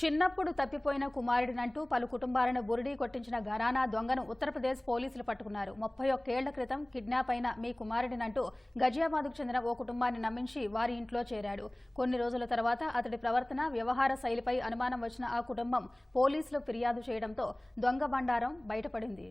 చిన్నప్పుడు తప్పిపోయిన కుమారుడినంటూ పలు కుటుంబాలను బురడీ కొట్టించిన ఘరానా దొంగను ఉత్తరప్రదేశ్ పోలీసులు పట్టుకున్నారు. ముప్పై ఒక్కేళ్ళ క్రితం కిడ్నాప్ అయిన మీ కుమారుడినంటూ గజియాబాద్కు చెందిన ఓ కుటుంబాన్ని నమ్మించి వారి ఇంట్లో చేరాడు. కొన్ని రోజుల తర్వాత అతడి ప్రవర్తన వ్యవహార శైలిపై అనుమానం వచ్చిన ఆ కుటుంబం పోలీసులు ఫిర్యాదు చేయడంతో దొంగ బండారం బయటపడింది.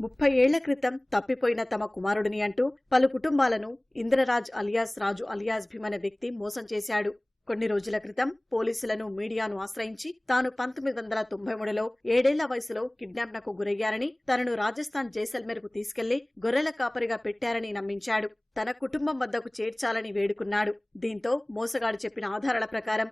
ముప్పై ఏళ్ళ క్రితం తప్పిపోయిన తమ కుమారుడిని అంటూ పలు కుటుంబాలను ఇంద్రరాజ్ అలియాస్ రాజు అలియాస్ భీమ్ అనే వ్యక్తి మోసం చేశాడు. కొన్ని రోజుల క్రితం పోలీసులను మీడియాను ఆశ్రయించి తాను పంతొమ్మిది వందల తొంభై మూడులో ఏడేళ్ళ వయసులో కిడ్నాప్నకు గురయ్యారని తనను రాజస్థాన్ జైసల్మేర్కు తీసుకెళ్ళి గొర్రెల కాపరిగా పెట్టారని నమ్మించాడు. తన కుటుంబం వద్దకు చేర్చాలని వేడుకున్నాడు. దీంతో మోసగాడు చెప్పిన ఆధారాల ప్రకారం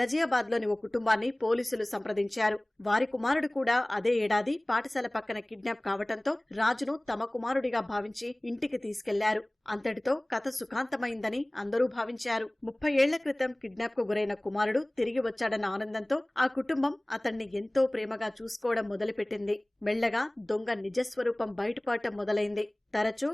గజియాబాద్లోని ఓ కుటుంబాన్ని పోలీసులు సంప్రదించారు. వారి కుమారుడు కూడా అదే ఏడాది పాఠశాల పక్కన కిడ్నాప్ కావటంతో రాజును తమ కుమారుడిగా భావించి ఇంటికి తీసుకెళ్ళారు. అంతటితో కథ సుఖాంతమైందని అందరూ భావించారు. ముప్పై ఏళ్ళ క్రితం కిడ్నాప్కు గురైన కుమారుడు తిరిగి వచ్చాడన్న ఆనందంతో ఆ కుటుంబం అతన్ని ఎంతో ప్రేమగా చూసుకోవడం మొదలుపెట్టింది. మెల్లగా దొంగ నిజస్వరూపం బయటపడటం మొదలైంది. తరచూ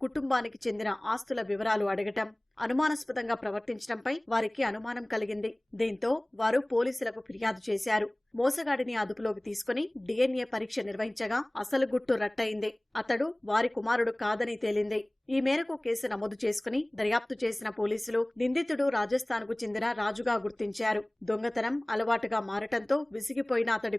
కుటుంబానికి చెందిన ఆస్తుల వివరాలు అడగటం అనుమానాస్పదంగా ప్రవర్తించడంపై వారికి అనుమానం కలిగింది. దీంతో వారు పోలీసులకు ఫిర్యాదు చేశారు. మోసగాడిని అదుపులోకి తీసుకుని డిఎన్ఏ పరీక్ష నిర్వహించగా అసలు గుట్టు రట్టయింది. అతడు వారి కుమారుడు కాదని తేలింది. ఈ మేరకు కేసు నమోదు చేసుకుని దర్యాప్తు చేసిన పోలీసులు నిందితుడు రాజస్థాన్కు చెందిన రాజుగా గుర్తించారు. దొంగతనం అలవాటుగా మారటంతో విసిగిపోయిన అతడి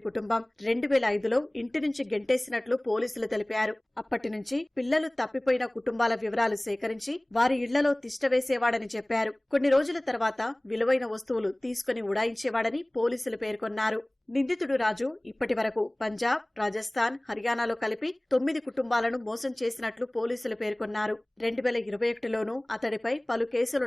కుటుంబం రెండు వేల ఐదులో ఇంటి నుంచి గెంటేసినట్లు పోలీసులు తెలిపారు. అప్పటి నుంచి పిల్లలు తప్పిపోయిన కుటుంబాల వివరాలు సేకరించి వారి ఇళ్ళలో తిష్టవేసి చేసేవాడని చెప్పారు. కొన్ని రోజుల తర్వాత విలువైన వస్తువులు తీసుకుని ఉడాయించేవాడని పోలీసులు పేర్కొన్నారు. నిందితుడు రాజు ఇప్పటి వరకు పంజాబ్ రాజస్థాన్ హర్యానాలో కలిపి తొమ్మిది కుటుంబాలను మోసం చేసినట్లు పోలీసులు పేర్కొన్నారు. రెండు వేల ఇరవై ఒకటిలోనూ అతడిపై పలు కేసులు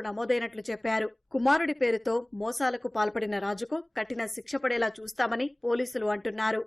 నమోదైనట్లు చెప్పారు. కుమారుడి పేరుతో మోసాలకు పాల్పడిన రాజుకు కఠిన శిక్ష పడేలా చూస్తామని పోలీసులు అంటున్నారు.